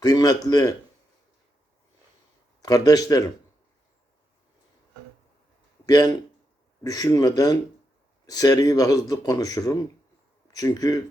Kıymetli kardeşlerim, ben düşünmeden seri ve hızlı konuşurum. Çünkü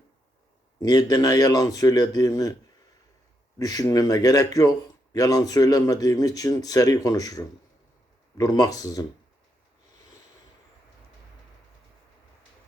niyetine yalan söylediğimi düşünmeme gerek yok. Yalan söylemediğim için seri konuşurum. Durmaksızın.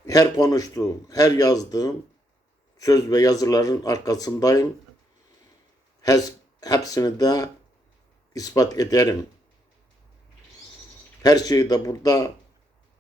Her konuştuğum, her yazdığım söz ve yazıların arkasındayım. Hepsini de ispat ederim. Her şeyi de burada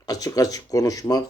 açık açık konuşmak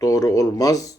doğru olmaz.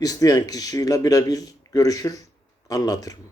İsteyen kişiyle birebir görüşür, anlatırım.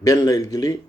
Benle ilgili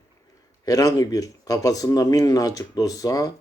herhangi bir kafasında minnacık da olsa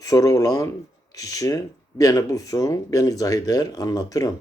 soru olan kişi beni bulsun, beni izah eder, anlatırım.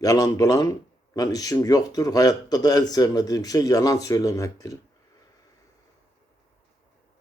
Yalan dolan lan işim yoktur. Hayatta da en sevmediğim şey yalan söylemektir.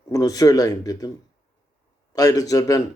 Bunu söyleyeyim dedim. Ayrıca ben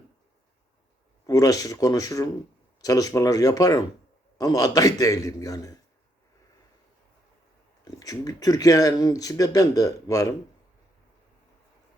uğraşır konuşurum, çalışmalar yaparım ama aday değilim yani. Çünkü Türkiye'nin içinde ben de varım.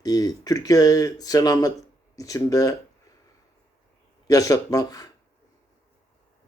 Ee, Türkiye'yi selamet içinde yaşatmak,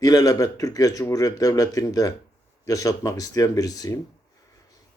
ilelebet Türkiye Cumhuriyeti Devleti'nde yaşatmak isteyen birisiyim.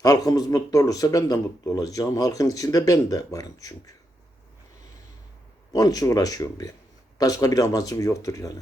Halkımız mutlu olursa ben de mutlu olacağım. Halkın içinde ben de varım çünkü. Onun için uğraşıyorum ben. Başka bir amacım yoktur yani.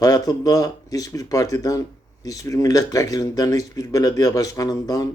Hayatımda hiçbir partiden, hiçbir milletvekilinden, hiçbir belediye başkanından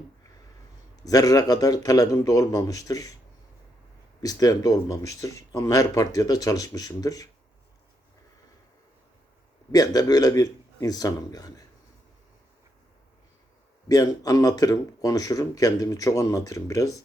zerre kadar talebim de olmamıştır. İsteyen de olmamıştır. Ama her partiye de çalışmışımdır. Ben de böyle bir insanım yani. Ben anlatırım, konuşurum, kendimi çok anlatırım biraz.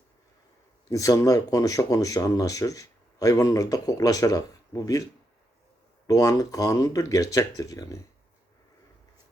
İnsanlar konuşa konuşa anlaşır. Hayvanlar da koklaşarak. Bu bir doğanın kanunudur, gerçektir yani.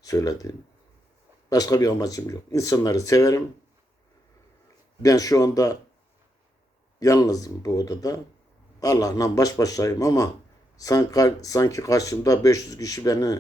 Söylediğim. Başka bir amacım yok. İnsanları severim. Ben şu anda yalnızım bu odada. Allah'la baş başayım ama sanki, sanki karşımda 500 kişi beni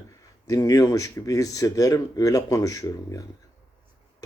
dinliyormuş gibi hissederim. Öyle konuşuyorum yani.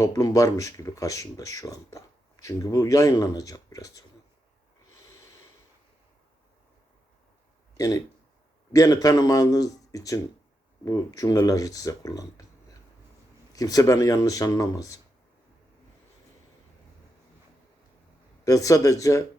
Toplum varmış gibi karşımda şu anda. Çünkü bu yayınlanacak biraz sonra. Yani beni tanımanız için bu cümleleri size kullandım. Kimse beni yanlış anlamaz. Ben sadece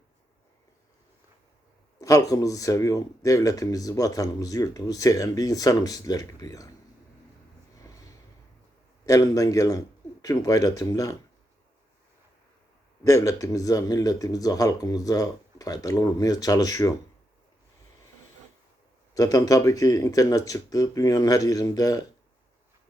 halkımızı seviyorum, devletimizi, vatanımızı, yurdumuzu seven bir insanım sizler gibi yani. Elimden gelen tüm gayretimle devletimize, milletimize, halkımıza faydalı olmaya çalışıyorum. Zaten tabii ki internet çıktı. Dünyanın her yerinde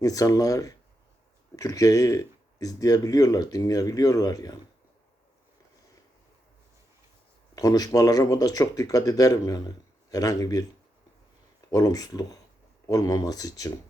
insanlar Türkiye'yi izleyebiliyorlar, dinleyebiliyorlar yani. Konuşmalarıma da çok dikkat ederim yani. Herhangi bir olumsuzluk olmaması için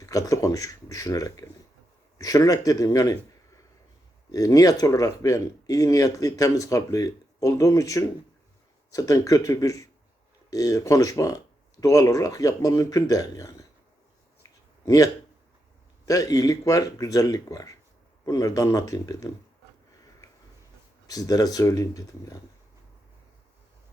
dikkatli konuşurum, düşünerek yani. Düşünerek dedim yani e, niyet olarak ben iyi niyetli, temiz kalpli olduğum için zaten kötü bir e, konuşma doğal olarak yapma mümkün değil yani. Niyette iyilik var, güzellik var. Bunları da anlatayım dedim. Sizlere söyleyeyim dedim yani.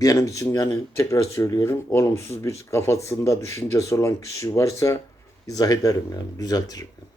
Benim için yani tekrar söylüyorum olumsuz bir kafasında düşüncesi olan kişi varsa izah ederim yani düzeltirim. Yani.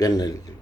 Benimle ilgili.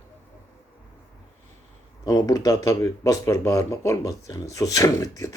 Ama burada tabi basbar bağırmak olmaz yani sosyal medyada.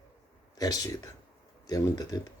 Her şeyde. Demin de dedim.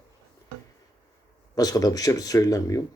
Başka da bir şey söylemiyorum.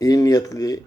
İyi niyetli,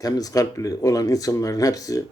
temiz kalpli olan insanların hepsi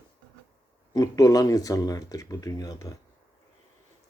mutlu olan insanlardır bu dünyada.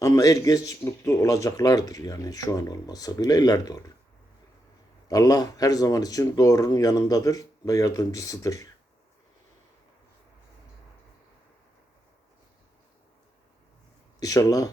Ama er geç mutlu olacaklardır yani şu an olmasa bile ileride olur. Allah her zaman için doğrunun yanındadır ve yardımcısıdır. İnşallah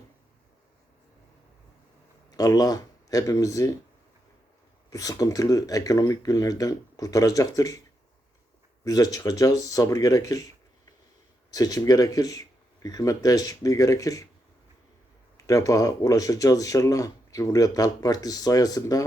Allah hepimizi bu sıkıntılı ekonomik günlerden kurtaracaktır. Bize çıkacağız. Sabır gerekir. Seçim gerekir. Hükümet değişikliği gerekir. Refaha ulaşacağız inşallah. Cumhuriyet Halk Partisi sayesinde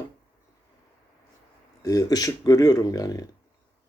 e, ışık görüyorum yani.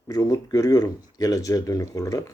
Bir umut görüyorum geleceğe dönük olarak.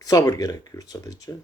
Sabır gerekiyor sadece.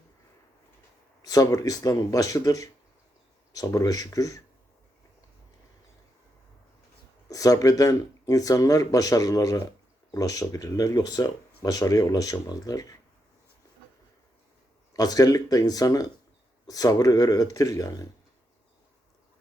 Sabır İslam'ın başıdır. Sabır ve şükür. Sabreden insanlar başarılara ulaşabilirler. Yoksa başarıya ulaşamazlar. Askerlik de insanı sabrı öğretir yani.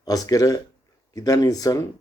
Askere giden insanın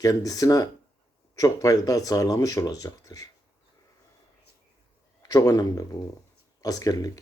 kendisine çok fayda sağlamış olacaktır. Çok önemli bu askerlik.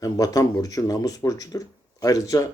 Hem vatan borcu, namus borcudur. Ayrıca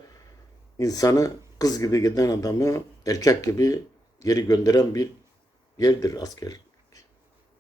insanı kız gibi giden adamı erkek gibi geri gönderen bir yerdir asker.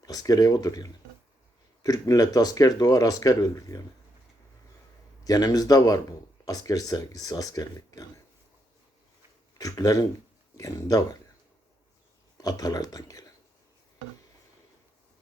Askere odur yani. Türk milleti asker doğar, asker ölür yani. Genimizde var bu asker sevgisi, askerlik yani. Türklerin geninde var yani. Atalardan gelen.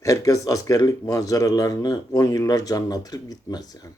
Herkes askerlik maceralarını 10 yıllarca anlatır gitmez yani.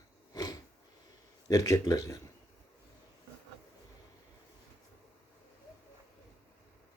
Erkekler yani.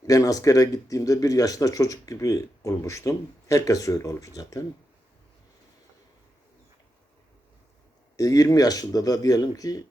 Ben askere gittiğimde bir yaşta çocuk gibi olmuştum. Herkes öyle olur zaten. E, 20 yaşında da diyelim ki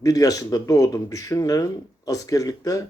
bir yaşında doğdum düşünelim askerlikte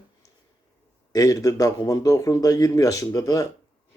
Eğirdir Dağ Komando Okulu'nda 20 yaşında da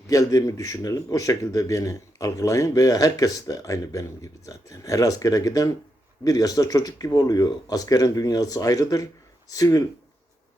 geldiğimi düşünelim. O şekilde beni algılayın veya herkes de aynı benim gibi zaten. Her askere giden bir yaşta çocuk gibi oluyor. Askerin dünyası ayrıdır. Sivil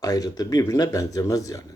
ayrıdır. Birbirine benzemez yani.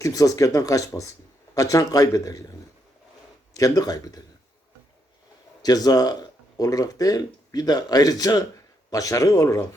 Kimse askerden kaçmasın. Kaçan kaybeder yani. Kendi kaybeder. Ceza olarak değil, bir de ayrıca başarı olarak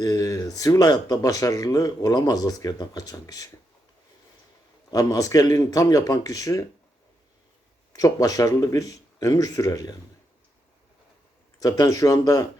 e, sivil hayatta başarılı olamaz askerden kaçan kişi. Ama askerliğini tam yapan kişi çok başarılı bir ömür sürer yani. Zaten şu anda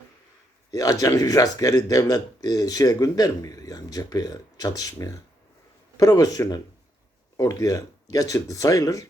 e, acemi bir askeri devlet e, şeye göndermiyor yani cepheye çatışmaya. Profesyonel orduya geçildi sayılır.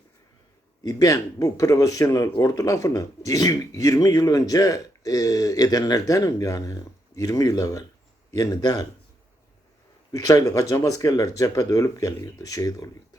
E, Ben bu profesyonel ordu lafını 20 yıl önce e, edenlerdenim yani. 20 yıl evvel. Yeni değil. 3 aylık hacam askerler cephede ölüp geliyordu, şehit oluyordu.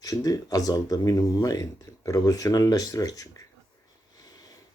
Şimdi azaldı, minimuma indi. Profesyonelleştiler çünkü.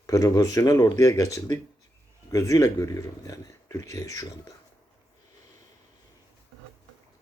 Profesyonel orduya geçildik. Gözüyle görüyorum yani Türkiye'yi şu anda.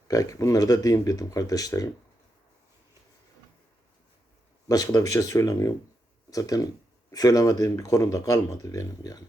Peki bunları da diyeyim dedim kardeşlerim. Başka da bir şey söylemiyorum. Zaten söylemediğim bir konuda kalmadı benim yani.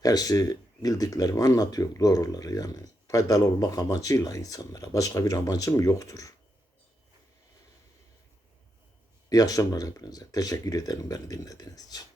Her şeyi bildiklerimi anlatıyorum doğruları yani. Faydalı olmak amacıyla insanlara. Başka bir amacım yoktur. İyi akşamlar hepinize. Teşekkür ederim beni dinlediğiniz için.